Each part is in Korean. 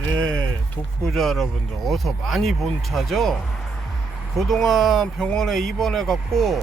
구독자 여러분들 어서 많이 본 차죠? 그동안 병원에 입원해 갖고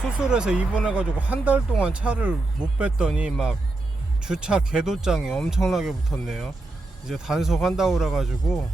수술해서 입원해 가지고 한 달 동안 차를 못 뺐더니 막 주차 개도장이 엄청나게 붙었네요. 이제 단속한다고 그래 가지고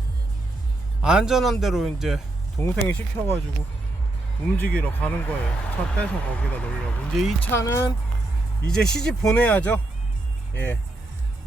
안전한 대로 이제 동생이 시켜 가지고 움직이러 가는 거예요. 차 빼서 거기다 놓으려고. 이제 이 차는 이제 시집 보내야죠. 예.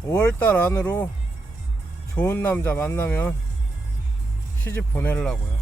5월달 안으로 좋은 남자 만나면 시집 보내려고요.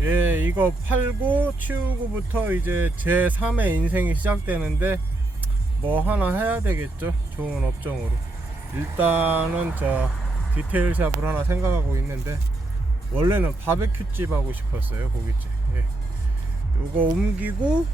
예, 이거 팔고 치우고부터 이제 제 3의 인생이 시작되는데 뭐 하나 해야 되겠죠. 좋은 업종으로. 일단은 저 디테일 샵을 하나 생각하고 있는데 원래는 바베큐 집 하고 싶었어요. 고깃집. 예. 요거 옮기고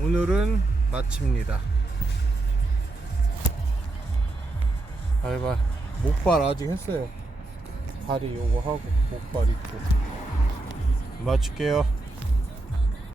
오늘은 마칩니다. 발발 목발 아직 했어요. 다리 요거 하고 목발 있고. 마칠게요